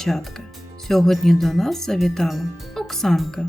дівчатка. Сьогодні до нас завітала Оксанка.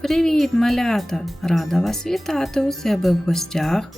Привіт, малята! Рада вас вітати у себе в гостях.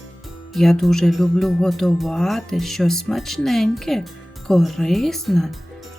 Я дуже люблю готувати щось смачненьке, корисне,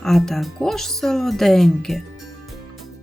а також солоденьке.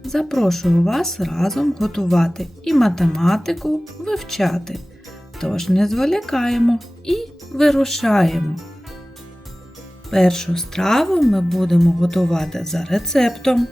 Запрошую вас разом готувати і математику вивчати. Тож не зволікаємо і вирушаємо. Першу страву ми будемо готувати за рецептом.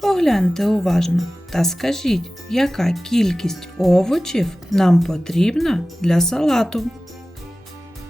Погляньте уважно та скажіть, яка кількість овочів нам потрібна для салату.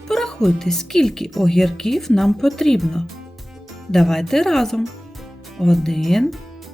Порахуйте, скільки огірків нам потрібно. Давайте разом. Один,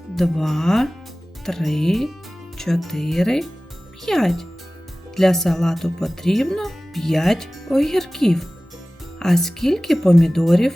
два, три, чотири, п'ять. Для салату потрібно 5 огірків. А скільки помідорів?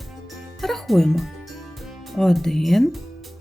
Рахуємо. 1,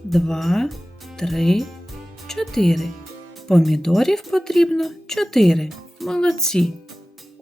2, 3, 4. Помідорів потрібно 4. Молодці.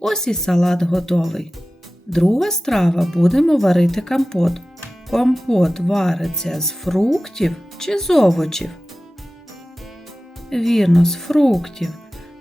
Ось і салат готовий. Друга страва будемо варити компот. Компот вариться з фруктів чи з овочів? Вірно, з фруктів.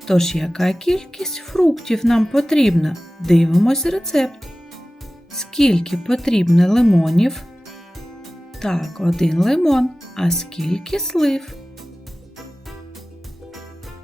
Тож яка кількість фруктів нам потрібна? Дивимось рецепт. Скільки потрібно лимонів? Так, один лимон. А скільки слив?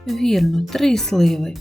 Вірно, три сливи.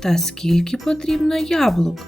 Та скільки потрібно яблук?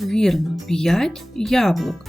Вірно, п'ять яблук.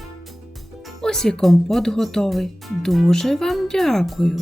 Ось і компот готовий. Дуже вам дякую.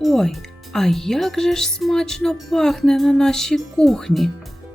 Ой, а як же ж смачно пахне на нашій кухні?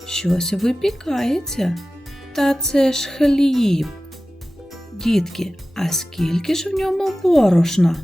Щось випікається. Та це ж хліб. Дітки, а скільки ж в ньому борошна?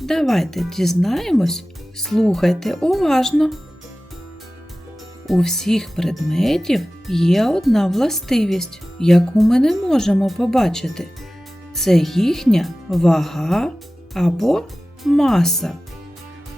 Давайте дізнаємось, слухайте уважно. У всіх предметів є одна властивість, яку ми не можемо побачити. Це їхня вага або маса.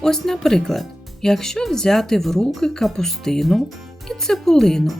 Ось, наприклад, якщо взяти в руки капустину і цибулину,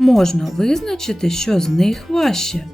можна визначити, що з них важче.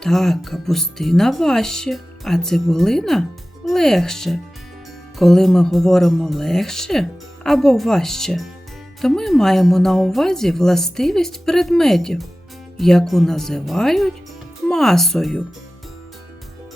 Так, капустина важче, а цибулина легше. Коли ми говоримо легше або важче, то ми маємо на увазі властивість предметів, яку називають масою.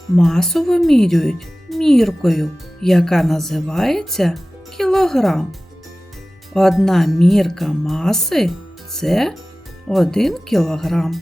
Масу вимірюють міркою, яка називається кілограм. Одна мірка маси це 1 кілограм.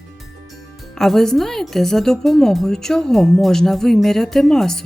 А ви знаєте, за допомогою чого можна виміряти масу?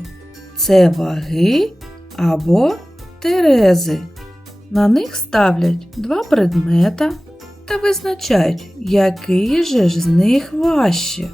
Це ваги або терези. На них ставлять два предмета та визначають, який же ж з них важче.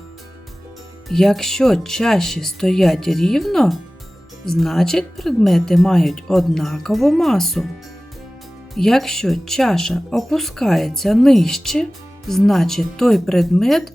Якщо чаші стоять рівно, значить предмети мають однакову масу. Якщо чаша опускається нижче, значить той предмет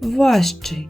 важчий.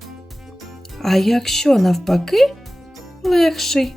А якщо навпаки легший.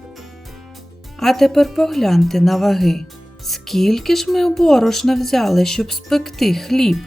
А тепер погляньте на ваги. Скільки ж ми борошна взяли, щоб спекти хліб?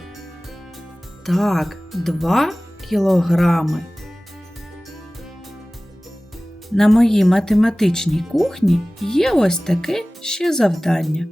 Так, 2 кілограми. На моїй математичній кухні є ось таке ще завдання.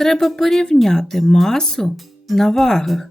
Треба порівняти масу на вагах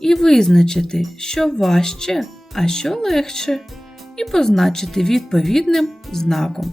і визначити, що важче, а що легше, і позначити відповідним знаком.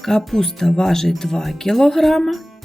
Капуста важить 2 кг,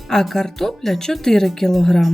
а картопля 4 кг.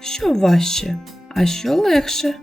Що важче, а що легше?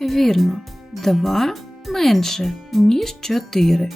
Вірно, 2 менше, ніж 4.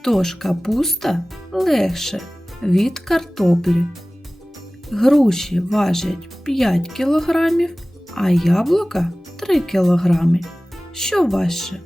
Тож капуста легше від картоплі. Груші важать 5 кг, а яблука 3 кг. Що важче?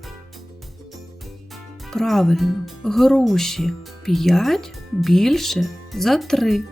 Правильно, груші 5 більше за 3.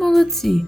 Молодці.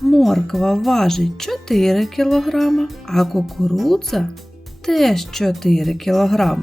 Морква важить 4 кг, а кукурудза теж 4 кг.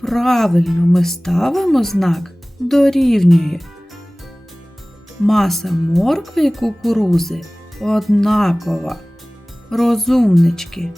Правильно ми ставимо знак дорівнює. Маса моркви і кукурузи однакова. Розумнички.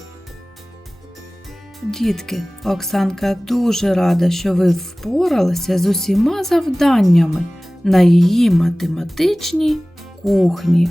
Дітки, Оксанка дуже рада, що ви впоралися з усіма завданнями на її математичній кухні.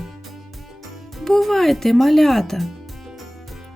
Бувайте, малята!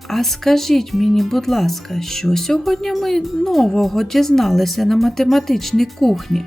А скажіть мені, будь ласка, що сьогодні ми нового дізналися на математичній кухні?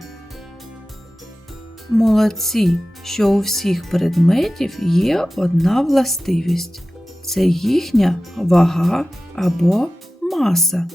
Молодці, що у всіх предметів є одна властивість це їхня вага або маса.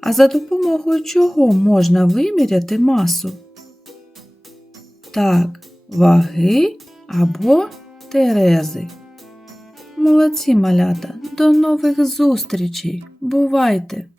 А за допомогою чого можна виміряти масу? Так, ваги або терези. Молодці малята, до нових зустрічей. Бувайте!